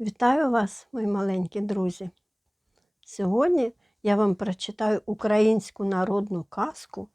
Вітаю вас, мої маленькі друзі. Сьогодні я вам прочитаю українську народну казку,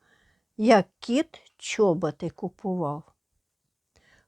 як кіт чоботи купував.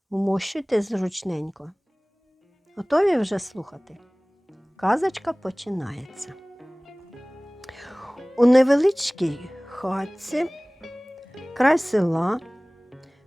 Вмощуйте зручненько. Готові вже слухати? Казочка починається. У невеличкій хатці, край села,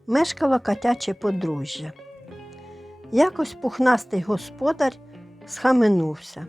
мешкало котяче подружжя. Якось пухнастий господар схаменувся.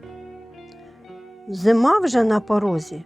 Зима вже на порозі,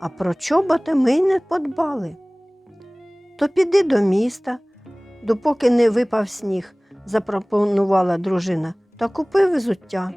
а про чоботи ми й не подбали. То піди до міста, допоки не випав сніг, запропонувала дружина, та купи взуття.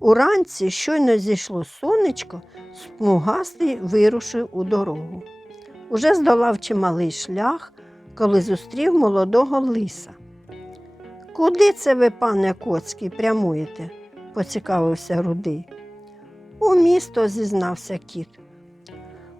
Уранці щойно зійшло сонечко, смугастий вирушив у дорогу. Уже здолав чималий шлях, коли зустрів молодого лиса. Куди це ви, пане Коцький, прямуєте? Поцікавився рудий. У місто, зізнався кіт.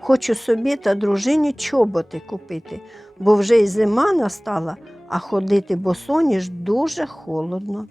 Хочу собі та дружині чоботи купити, бо вже й зима настала, а ходити босоніж дуже холодно.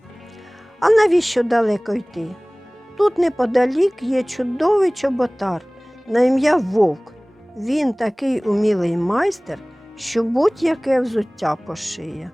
А навіщо далеко йти? Тут неподалік є чудовий чоботар на ім'я Вовк. Він такий умілий майстер, що будь-яке взуття пошиє.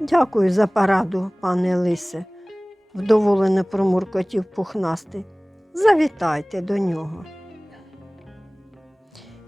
Дякую за пораду, пане Лисе, вдоволено промуркотів пухнастий. Завітайте до нього.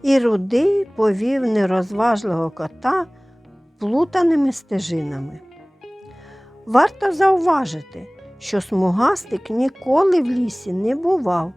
І рудий повів нерозважливого кота плутаними стежинами. Варто зауважити, що смугастик ніколи в лісі не бував,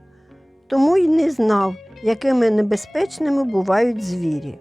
тому й не знав, якими небезпечними бувають звірі.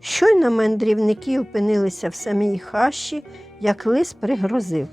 Щойно мандрівники опинилися в самій хащі, як лис пригрозив.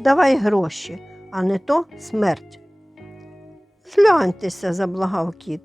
Давай гроші, а не то смерть. Згляньтеся, заблагав кіт.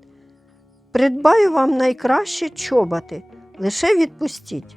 Придбаю вам найкраще чоботи, лише відпустіть.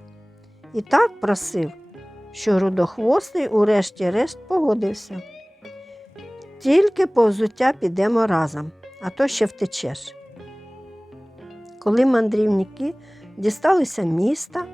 І так просив, що рудохвостий урешті-решт погодився. Тільки по взуття підемо разом, а то ще втечеш. Коли мандрівники дісталися міста,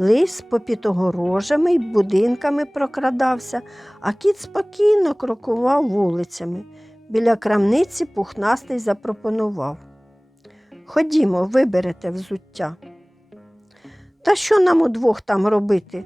лис попід огорожами й будинками прокрадався, а кіт спокійно крокував вулицями. Біля крамниці пухнастий запропонував. Ходімо, виберете взуття. Та що нам удвох там робити?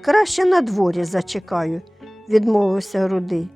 Краще на дворі зачекаю, відмовився рудий,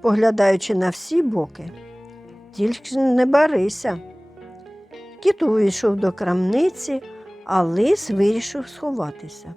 поглядаючи на всі боки. Тільки не барися. Кіт увійшов до крамниці, а лис вирішив сховатися.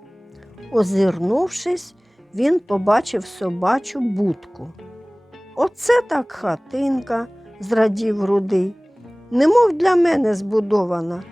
Озирнувшись, він побачив собачу будку. Оце так хатинка, зрадів рудий, немов для мене збудована.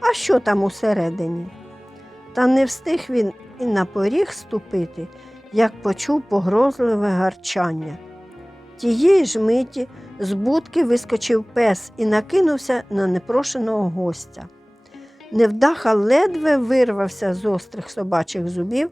А що там усередині? Та не встиг він і на поріг ступити, як почув погрозливе гарчання. Тієї ж миті з будки вискочив пес і накинувся на непрошеного гостя. Невдаха ледве вирвався з острих собачих зубів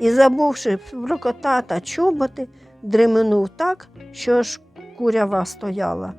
і, забувши про кота та чоботи, дременув так, що аж курява стояла.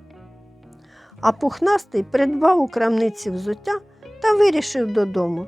А пухнастий придбав у крамниці взуття та вирішив додому.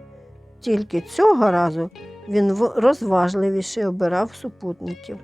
Тільки цього разу він розважливіше обирав супутників.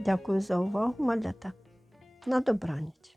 Дякую за увагу, малята. На добраніч.